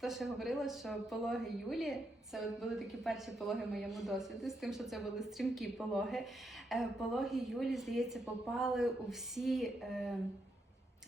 те, що я говорила, що пологи Юлі, це от були такі перші пологи в моєму досвіду, з тим, що це були стрімкі пологи. Е, Пологи Юлі, здається, попали у всі е,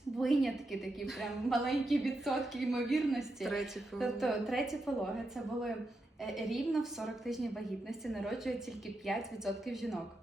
винятки, такі прям маленькі відсотки ймовірності. Третій Тобто треті пологи це були е, рівно в 40 тижнів вагітності народжує тільки 5% жінок.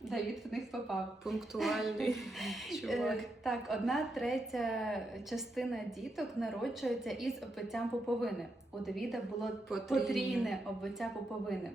Давід в них попав. пунктуальний чувак. Е, Так, одна третя частина діток народжується із опиттям пуповини. У Давіда було Потрійне. потрійне обвиття пуповини.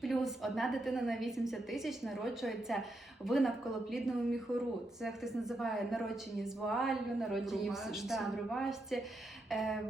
Плюс одна дитина на 80 тисяч народжується в навколоплідному міхуру. Це хтось називає народжені з вуаллю, народжені в да, рубашці. Е,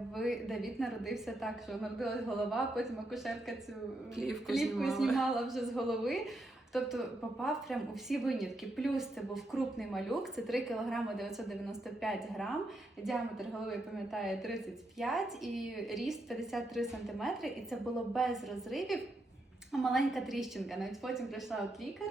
Давід народився так, що народилась голова, потім акушерка цю Плівку знімала. знімала вже з голови. Тобто попав прям у всі винятки. Плюс це був крупний малюк, це 3 кг 995 грам, діаметр голови, пам'ятаю, 35 і ріст 53 см. І це було без розривів. Маленька тріщинка. Навіть потім прийшла от лікар.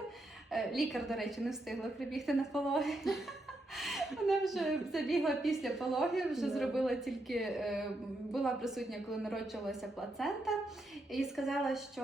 Е, Лікар, до речі, не встигла прибігти на пологи. Вона вже забігла після пологів, вже зробила тільки е, була присутня, коли народжувалася плацента, і сказала, що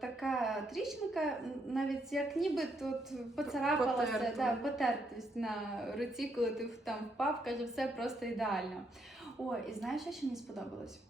така тріщинка, навіть як ніби тут поцарапалася, да, потертість на руці, коли ти там впав, каже, все просто ідеально. О, і знаєш, що мені сподобалось?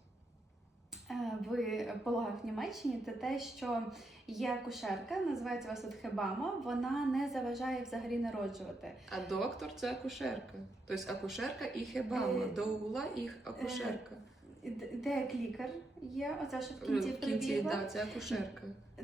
Е, В пологах в Німеччині це те, що є акушерка, називається вас Хебама, вона не заважає взагалі народжувати. А доктор це акушерка. Тобто акушерка і хебама. Е, Доула і акушерка. Д- Де як лікар є, оця що в В кінці кінці, да, це акушерка.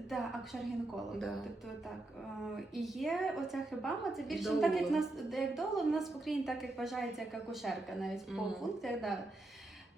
Да, акушер-гінеколог. Да. Тобто так. Е, І є оця хибама, це більше Доула. так, як нас як доула, в нас в Україні так як вважається як акушерка, навіть по функціях. Да.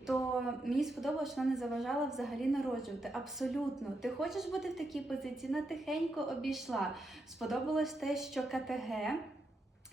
То мені сподобалося, що вона не заважала взагалі народжувати. Абсолютно. Ти хочеш бути в такій позиції, вона тихенько обійшла. Сподобалось те, що КТГ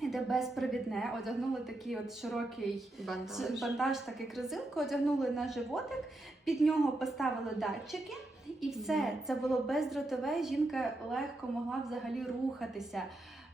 іде безпровідне, одягнули такий от широкий Бандаж. бандаж, так як резинку, одягнули на животик, під нього поставили датчики, і все Мгм. це було бездротове. Жінка легко могла взагалі рухатися.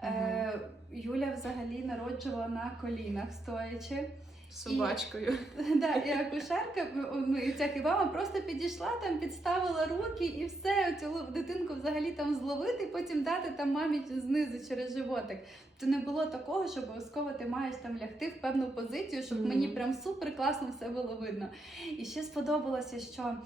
Е, Юля взагалі народжувала на колінах стоячи. Собачкою. Да, і акушерка, ну, і ця хібама просто підійшла, там підставила руки і все, цю дитинку взагалі там зловити, потім дати там мамі знизу через животик. То не було такого, що обов'язково ти маєш там лягти в певну позицію, щоб Мгм. мені прям супер класно все було видно. І ще сподобалося, що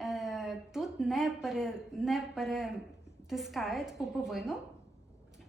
е, тут не, пере, не перетискають пуповину.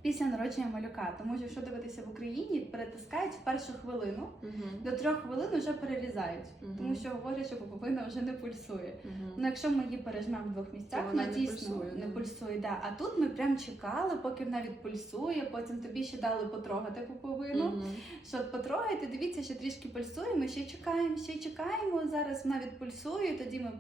Після народження малюка, тому що якщо дивитися в Україні, перетискають в першу хвилину, Мгм. до трьох хвилин вже перерізають, Мгм. тому що говорять, що пуповина вже не пульсує. Мгм. Ну, якщо ми її пережмемо в двох місцях, вона не дійсно пульсує, не пульсує. Да. А тут ми прям чекали, поки вона відпульсує, потім тобі ще дали потрогати пуповину. Мгм. Що от потрогайте, дивіться, ще трішки пульсує, ми ще чекаємо, ще чекаємо. Зараз вона відпульсує, тоді ми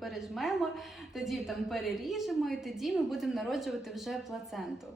пережмемо, тоді там переріжемо, і тоді ми будемо народжувати вже плаценту.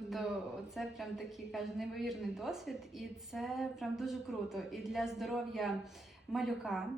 Тобто це прям такий каже неймовірний досвід, і це прям дуже круто. І для здоров'я малюка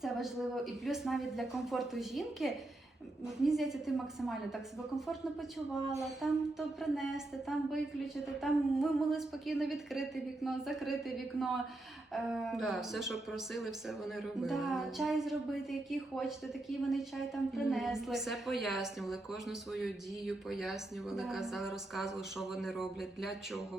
це важливо, і плюс навіть для комфорту жінки. От мені здається, ти максимально так себе комфортно почувала, там то принести, там виключити, там ми могли спокійно відкрити вікно, закрити вікно. Е, Да, все, що просили, все вони робили. да, чай зробити, який хочете, такий вони чай там принесли. Все пояснювали, кожну свою дію пояснювали, Да. казали, розказували, що вони роблять, для чого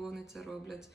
вони це роблять.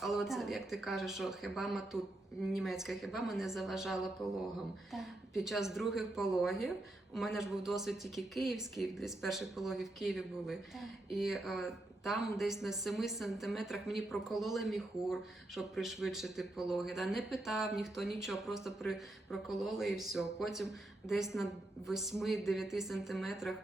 Але от як ти кажеш, що хебама тут, німецька хебама не заважала пологам. Так. Під час других пологів у мене ж був досвід тільки київський, десь перших пологів в Києві були. Так. І е, там десь на 7 сантиметрах мені прокололи міхур, щоб пришвидшити пологи. Да, не питав ніхто нічого, просто при, прокололи і все. Потім десь на 8-9 сантиметрах,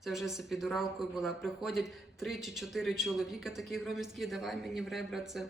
це вже з епідуралкою була, приходять 3 чи 4 чоловіка, такі громісткі, давай мені в ребра це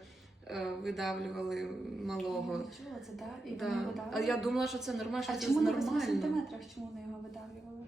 видавлювали малого. Я чула це, да? І Да. вони А я думала, що це нормально, що а це чому на 8 сантиметрах? Чому вони його видавлювали?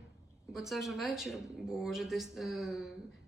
Бо це вже вечір, бо вже десь е,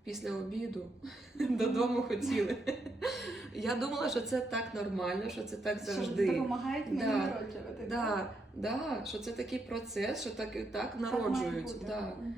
після обіду додому хотіли. Я думала, що це так нормально, що це так Що завжди. допомагають мені Да. народжувати. Да, да, що це такий процес, що так, так Так народжують. бути. Да. Мгм.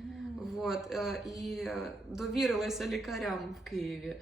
Вот, е, і е, довірилася лікарям в Києві.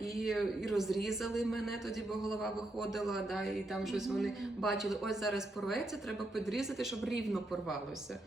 І, і розрізали мене тоді, бо голова виходила, да, і там щось вони бачили, ось зараз порветься, треба підрізати, щоб рівно порвалося.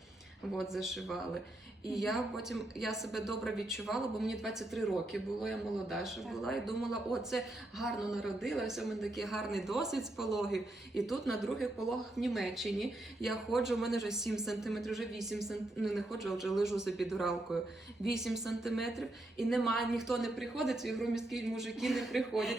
От зашивали. І я потім я себе добре відчувала, бо мені 23 роки було, я молода ще була, і думала, о, це гарно народилася, у мене такий гарний досвід з пологів. І тут на других пологах в Німеччині я ходжу, у мене вже 7 сантиметрів, вже 8 сантиметрів, ну не ходжу, а вже лежу собі дуралкою. 8 сантиметрів, і немає, ніхто не приходить, ці громісткі мужики не приходять.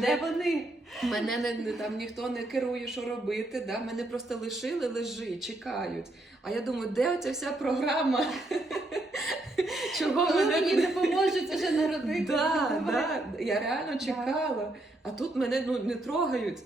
Де вони? Мене не, не там ніхто не керує, що робити. Да? Мене просто лишили, лежи, чекають. А я думаю, де оця вся програма? Чого Коли мене мені не допоможуть вже народити. да, да, я реально чекала. А тут мене ну, не трогають.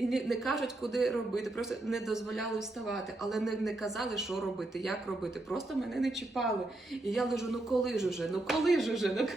І не, не кажуть, куди робити, просто не дозволяли вставати, але не, не казали, що робити, як робити. Просто мене не чіпали. І я лежу, ну коли ж уже, ну коли ж уже?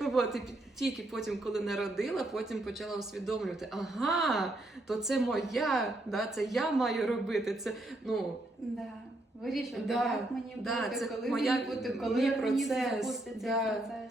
Ну, От, і тільки потім, коли народила, потім почала усвідомлювати, ага, то це моя, да, це я маю робити. Це ну Да. Вирішувати, Да, як мені да, бути, це коли моя- мені бути, коли мій мені процес, запуститься да. процес.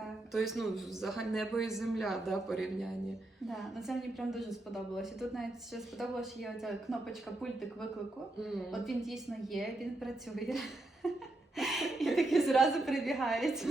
Так, тобто, ну, небо і земля, да, порівняння. да. Ну це мені прям дуже сподобалось. І тут навіть ще сподобалось, що є оця кнопочка пультик виклику. М. От він дійсно є, він працює. І такі зразу прибігають.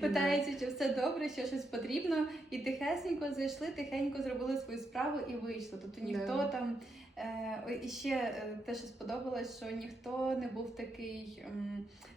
Питаються, чи все добре, що щось потрібно. І тихесенько зайшли, тихенько зробили свою справу і вийшли. Тобто ніхто там. Е, і ще е, те, що сподобалось, що ніхто не був такий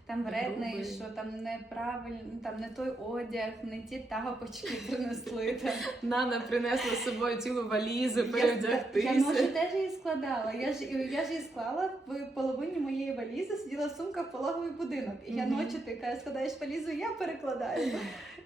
там вредний, Грубий. що там неправильно, там не той одяг, не ті тапочки принесли. Там. Нана принесла з собою цілу валізу Я, я може теж її складала. Я ж я ж її склала в половині моєї валізи, сиділа сумка в пологовий будинок. І я Мгм. ночі ти каже, складаєш валізу, я перекладаю.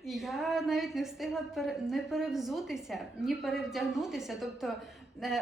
І я навіть не встигла пере, не перевзутися, ні перевдягнутися. Тобто,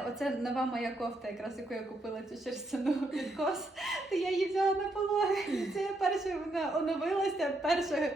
оце нова моя кофта, якраз яку я купила цю шерстяну відкос, то я її взяла на пологи. І це я перша вона оновилася, перша,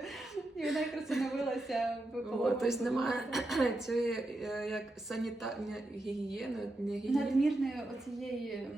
і вона якраз оновилася в О, тобто немає цієї е, як санітарні гігієни, не гігієни. надмірної оцієї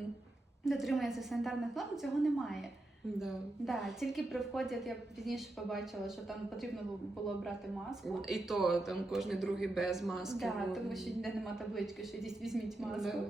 дотримується санітарних норм, цього немає. Да. Да, тільки при вході я пізніше побачила, що там потрібно було брати маску. І то там кожний другий без маски. Да, був. тому що ніде нема таблички, що йдіть візьміть маску. Да.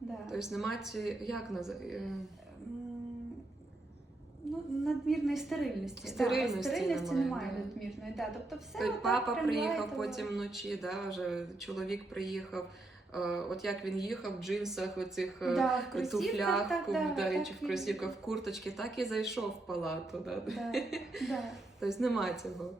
Да. Тобто немає цієї, як називається? М, Ну, надмірної стерильності. Стерильності да, стерильності немає, немає, да. надмірної. Да. Тобто все Той папа приїхав лайтово. потім вночі, да, вже чоловік приїхав. Е, От як він їхав в джинсах, оцих е, да, в туфлях, так, да, да, і так чи в кросівках, в курточці, так і зайшов в палату. Да. Да, да. Тобто нема цього.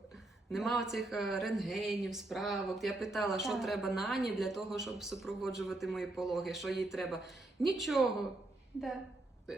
Нема оцих е, рентгенів, справок. Я питала, що Так. треба Нані для того, щоб супроводжувати мої пологи, що їй треба. Нічого. Да.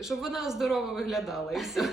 Щоб вона здорово виглядала і все.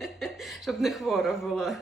Щоб не хвора була.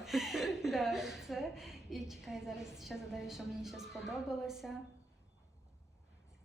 Да, це. І чекай, зараз ще задаю, що мені ще сподобалося.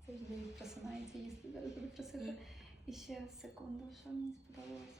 Завжди просинається їсти, зараз буду просити. І ще секунду, що мені сподобалося.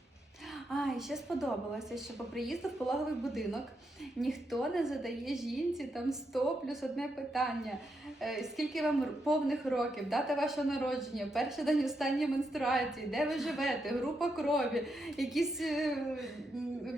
А, і ще сподобалося, що по приїзду в пологовий будинок ніхто не задає жінці там 100 плюс одне питання. Е, скільки вам повних років, дата вашого народження, перший день останньої менструації, де ви живете, група крові, якісь е,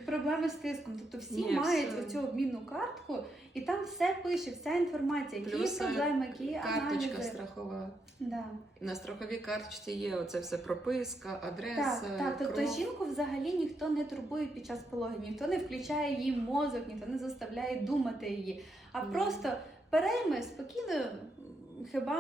проблеми з тиском. Тобто всі Ні, мають все. оцю обмінну картку, і там все пише, вся інформація, які Плюс, проблеми, які Карточка аналізи. страхова. Да. На страховій карточці є оце все прописка, адреса. Так, так, тобто кров. жінку взагалі ніхто не турбує під час пологів, ніхто не включає її мозок, ніхто не заставляє думати її, а Мгм. просто перейме спокійно.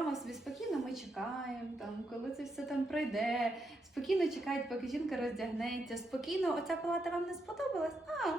ми собі спокійно ми чекаємо, там, коли це все там пройде, спокійно чекають, поки жінка роздягнеться, спокійно, оця палата вам не сподобалась? А,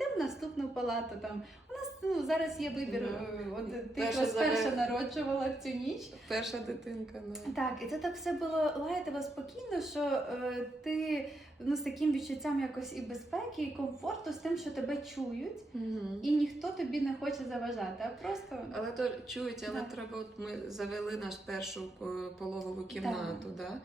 ну в наступну палату. Там. У нас ну, зараз є вибір. Да. е, От, ти Перша перша народжувала в цю ніч. Перша дитинка. Ну. Так, і це так все було лайтово спокійно, що е, ти ну, з таким відчуттям якось і безпеки, і комфорту з тим, що тебе чують, Мгм. і ніхто тобі не хоче заважати, а просто Але то чуєте, але Да. треба, от ми завели нашу першу е, пологову кімнату, да.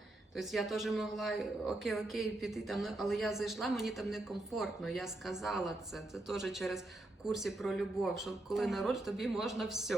Тобто я теж могла окей, окей, піти там, але я зайшла, мені там некомфортно. Я сказала це. Це теж через курсі про любов, що коли Так. народж, тобі можна все.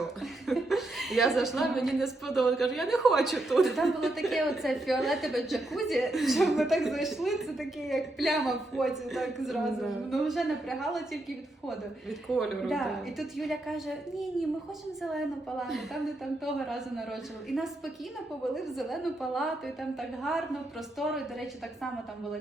Я зайшла, мені не сподобалось. Кажу, я не хочу тут. Там було таке оце фіолетове джакузі, що ми так зайшли, це таке як пляма в ході, так зразу. Ну вже напрягало тільки від входу. Від кольору. Да. І тут Юля каже: ні, ні, ми хочемо зелену палату, там де там того разу народжували. І нас спокійно повели в зелену палату, і там так гарно, просторо. І, до речі, так само там була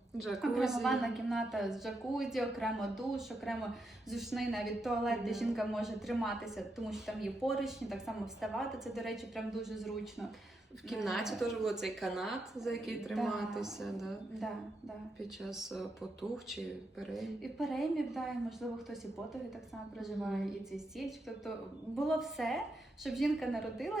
ціла окрема ванна кімната з джакузі, окремо душ, окремо зушний навіть туалет, де жінка може триматися, тому що там є поручні, так само вставати. Це, до речі, прям дуже зручно. В кімнаті теж було цей канат, за який триматися, да. Да, да. під час е, потуг чи перейм. І переймів, да, і можливо хтось і потоги так само проживає, і цей стільчик. Тобто було все, щоб жінка народила,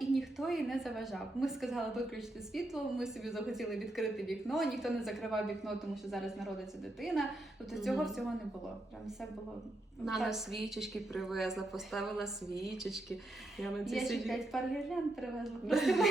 і ніхто їй не заважав. Ми сказали виключити світло. Ми собі захотіли відкрити вікно. Ніхто не закривав вікно, тому що зараз народиться дитина. Тобто цього Мгм. всього не було. Прям все було Нана свічечки привезла, поставила свічечки. Я на Я ще п'ять пар гірлянд привезла. Просто мене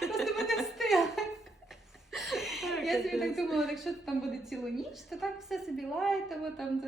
просто ми не встигли. Я собі так думала, якщо там буде цілу ніч, то так все собі лайтово, там.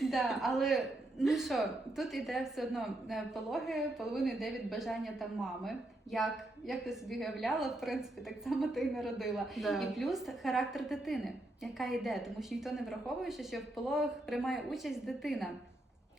Да, але ну що, тут іде все одно е, пологи, половину йде від бажання там мами. Як, як ти собі уявляла, в принципі, так само ти і народила. І плюс характер дитини, яка йде, тому що ніхто не враховує, що в пологах приймає участь дитина.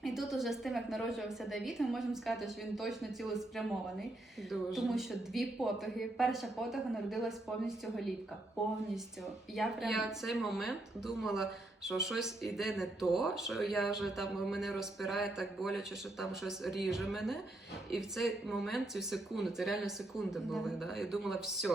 І тут уже з тим, як народжувався Давід, ми можемо сказати, що він точно цілеспрямований, Дуже. тому що дві потоги. Перша потога народилась повністю голівка. Повністю. Я прям Я в цей момент думала, що щось іде не то, що я вже там мене розпирає так боляче, що там щось ріже мене. І в цей момент, цю секунду, це реально секунди були. Да. Я думала, все,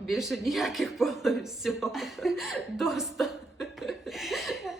більше ніяких пологів, все, доста.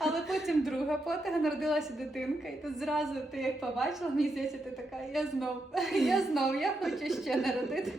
Але потім друга потяга народилася дитинка, і тут зразу ти як побачила, мені здається, ти така, я знов, я знов, я хочу ще народити.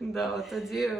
Да, тоді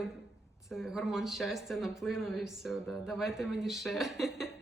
це гормон щастя наплинув і все. Да. Давайте мені ще.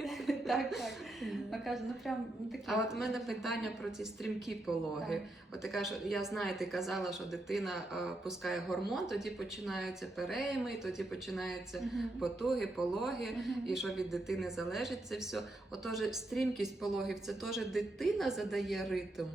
Так, так. Вона каже, ну прям такі. А от у мене питання про ці стрімкі пологи. От ти кажеш, я знаю, ти казала, що дитина е, пускає гормон, тоді починаються перейми, тоді починаються потуги, пологи, і що від дитини залежить це все. Отож, стрімкість пологів це теж дитина задає ритм.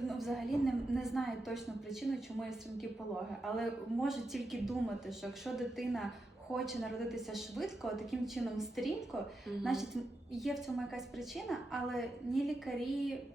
Ну, взагалі не, не знаю точно причину, чому є стрімкі пологи, але можу тільки думати, що якщо дитина хоче народитися швидко, таким чином стрімко, Мгм. Значить, є в цьому якась причина, але ні лікарі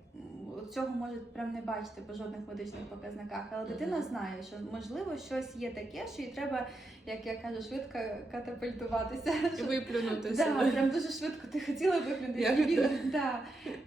цього можуть прям не бачити по жодних медичних показниках. Але дитина знає, що можливо щось є таке, що їй треба, як я кажу, швидко катапультуватися. І виплюнутися. Да, прям дуже швидко ти хотіла виглядати. Я і да.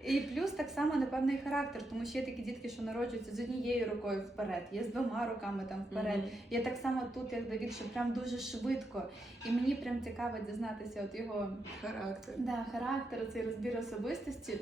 І плюс так само, напевно, і характер, тому що є такі дітки, що народжуються з однією рукою вперед, є з двома руками там вперед. Мгм. Я так само тут, як Давід, що прям дуже швидко. І мені прям цікаво дізнатися от його Характер. Да, характер, цей розбір особистості.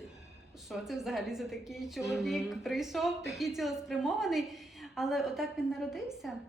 Що це взагалі за такий чоловік Мгм. прийшов, такий цілеспрямований. Але отак він народився.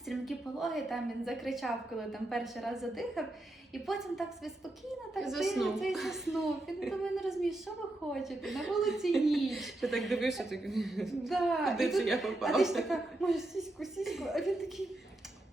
Стрімкі пологи, там він закричав, коли там перший раз задихав, і потім так собі спокійно, так заснув. і заснув. Він думає, не розуміє, що ви хочете, на вулиці ніч. Ти так дивишся, так Да. куди це я а ти ж така, може, сіську, сіську, а він такий.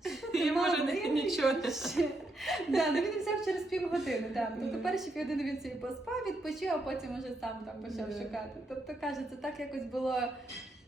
«Що ти, І може Я нічого не. Да, ну він взяв через півгодини. Да. Тобто перші півгодини він собі поспав, відпочив, а потім уже сам там почав шукати. Тобто каже, це так якось було.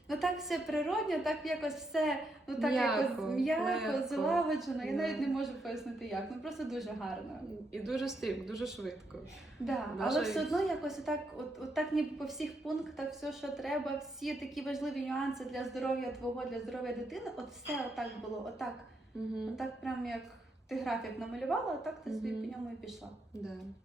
Ну так все природньо, так якось все ну так М'яко, якось м'яко, легко. залагоджено. Я навіть не можу пояснити як. Ну просто дуже гарно. І дуже стрім, дуже швидко. Да, Даже але все одно якось отак, от, от так ніби по всіх пунктах, все, що треба, всі такі важливі нюанси для здоров'я твого, для здоров'я дитини, от все отак було, отак. Угу. Отак прям як ти графік намалювала, отак ти собі по ньому і пішла. Да.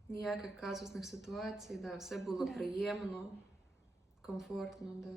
Ніяких казусних ситуацій, да. все було Да. приємно, комфортно, да.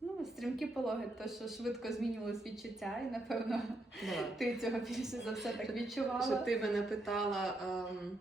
Ну, стрімкі пологи, то що швидко змінювалось відчуття, і напевно Да. ти цього більше за все так відчувала. Що ти мене питала ем,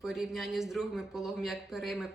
порівняння з другими пологами, як перейми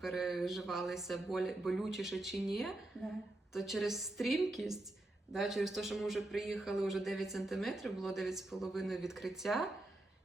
переживалися болі, болючіше чи ні, Да. то через стрімкість, да, через те, що ми вже приїхали вже 9 сантиметрів, було 9,5 відкриття.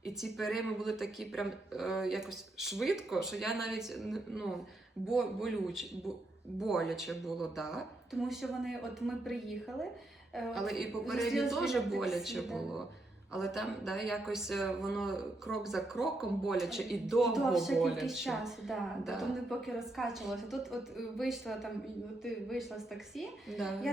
І ці перейми були такі прям е, якось швидко, що я навіть ну, бо, болюч, бо, боляче було, да. Тому що вони, от ми приїхали. е, Але і попередньо теж боляче було. Але там да, якось е, воно крок за кроком боляче і довго Довша кількість часу, да. Да. Тобто вони поки розкачувалися. Тут от вийшла там, ти вийшла з таксі, Да. я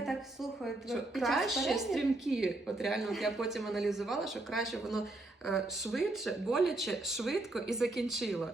так слухаю Що під краще перегляду. стрімкі. От реально, от я потім аналізувала, що краще воно е, швидше, боляче, швидко і закінчило.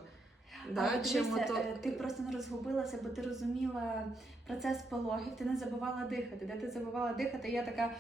Да, Але чим дивися, ото... е, ти просто не розгубилася, бо ти розуміла процес пологів, ти не забувала дихати. Де ти забувала дихати, я така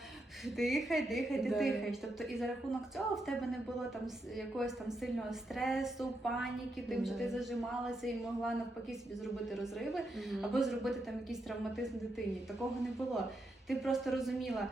дихай, дихай, ти Да. дихаєш. Тобто, і за рахунок цього в тебе не було там якогось там сильного стресу, паніки, тим, що ти зажималася і могла навпаки собі зробити розриви. угу. або зробити там якийсь травматизм дитині. Такого не було. Ти просто розуміла,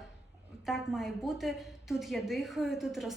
так має бути, тут я дихаю, тут вже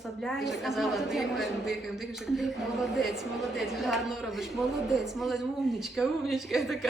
ага, казала, я дихаємо, дихаємо, дихаєш. Дихаю. Молодець, молодець, гарно робиш, молодець, молодець, умнічка, умнічка. Я така.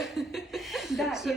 Да,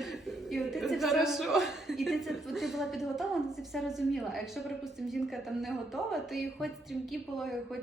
і, і ти це все, і ти це ти була підготовлена, ти це все розуміла. А якщо, припустимо, жінка там не готова, то і хоч стрімкі пологи, хоч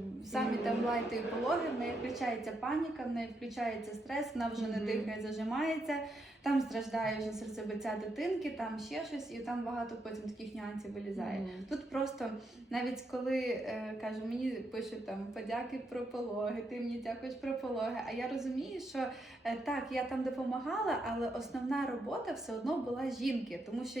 самі там лайтові пологи, в неї включається паніка, в неї включається стрес, вона вже не дихає, зажимається. Там страждає вже серцебиття дитинки, там ще щось, і там багато потім таких нюансів вилізає. Мгм. Тут просто навіть коли е, кажу, мені пишуть там подяки про пологи, ти мені дякуєш про пологи. А я розумію, що е, так, я там допомагала, але основна робота все одно була жінки, тому що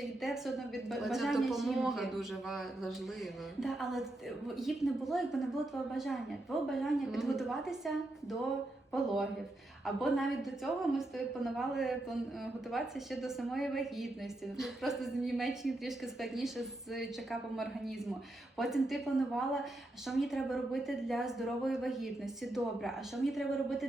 йде все одно від ба- Але ця допомога жінки. дуже важлива. Да, але е, її б не було, якби не було твого бажання. Твого бажання Мгм. підготуватися до пологів. Або навіть до цього ми з тобою планували план- е, готуватися ще до самої вагітності. Тут просто з Німеччини трішки складніше з чекапом організму. Потім ти планувала, що мені треба робити для здорової вагітності. Добре, а що мені треба робити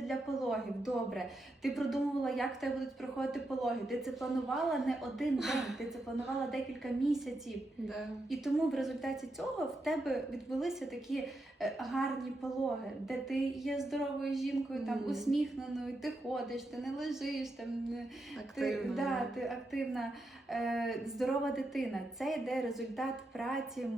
для пологів? Добре. Ти продумувала, як в тебе будуть проходити пологи. Ти це планувала не один день, ти це планувала декілька місяців. Да. І тому в результаті цього в тебе відбулися такі е, гарні пологи, де ти є здоровою жінкою, там Мгм. усміхненою, ти ходиш, ти не лежиш, там не- ти, да, ти активна, е, здорова дитина. Це йде результат праці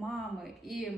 мами. І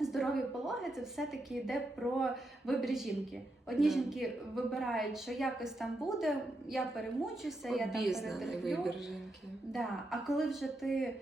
здорові пологи це все-таки йде про вибір жінки. Одні Да. жінки вибирають, що якось там буде, я перемучуся, я там перетерплю. вибір жінки. Да. А коли вже ти,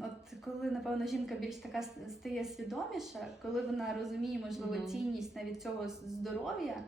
от коли напевно жінка більш така стає свідоміша, коли вона розуміє, можливо, цінність навіть цього здоров'я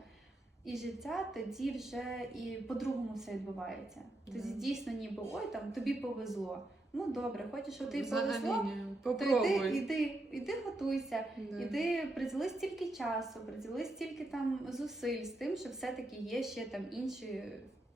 і життя, тоді вже і по-другому все відбувається. Тоді Да. дійсно ніби ой, там тобі повезло. Ну добре, хочеш, щоб тобі повезло, то йди, іди, іди готуйся. Да. Іди приділи стільки часу, приділи стільки там зусиль з тим, що все-таки є ще там інші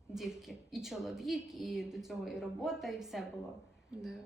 дітки. І чоловік, і до цього і робота, і все було. Да.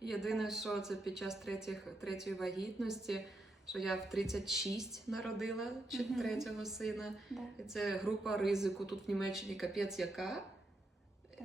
Єдине, що це під час третіх, третьої вагітності, що я в 36 народила третього сина. І це група ризику тут в Німеччині капець яка.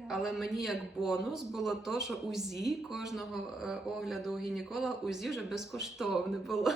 Але мені як бонус було то, що УЗІ кожного е, огляду гінеколога УЗІ вже безкоштовне було.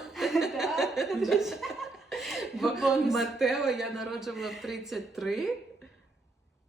Бо Матео я народжувала в 33.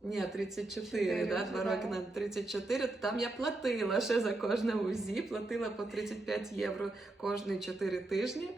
Ні, 34, Чотири да, два роки на 34, то там я платила ще за кожне УЗІ, платила по 35 євро кожні 4 тижні.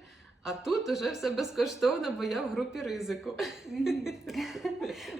А тут уже все безкоштовно, бо я в групі ризику.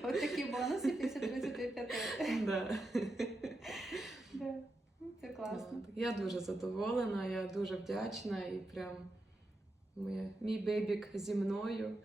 От такі бонуси після 35. Да. Да. Ну, Це класно. Я дуже задоволена, я дуже вдячна і прям моя, мій бейбік зі мною.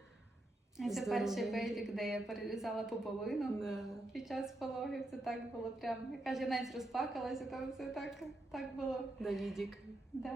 Це перший бейбік, де я перерізала пополовину Да. під час пологів. Це так було прям. Я кажу, я навіть розплакалася, там все так, так було. Давідік. Да.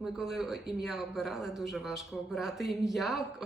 Ми коли ім'я обирали, дуже важко обирати ім'я,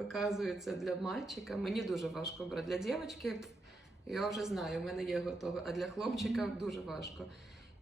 оказується, для мальчика. Мені дуже важко обирати. Для дівчинки я вже знаю, в мене є готове, а для хлопчика Мгм. дуже важко.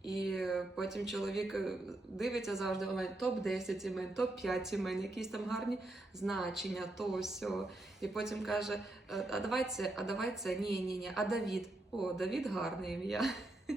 І потім чоловік е, дивиться завжди онлайн топ-10 імен, топ-5 імен, якісь там гарні значення, то сьо. І потім каже: «Е, а давай це, а давай це, ні, ні, ні, а Давід. О, Давід гарне ім'я.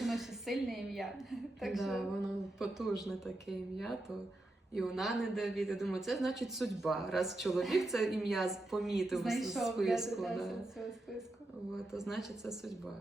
Воно ще сильне ім'я. Так да, що воно потужне таке ім'я, то і у Нани Давід. Я думаю, це значить судьба. Раз чоловік це ім'я помітив знайшов списку, да, списку. От, то значить це судьба.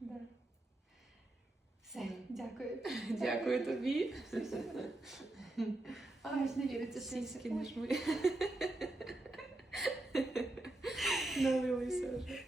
Да. Все, дякую. Дякую тобі. Але ж не віриться це. ніж ми. Налилися вже.